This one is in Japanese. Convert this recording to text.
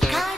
光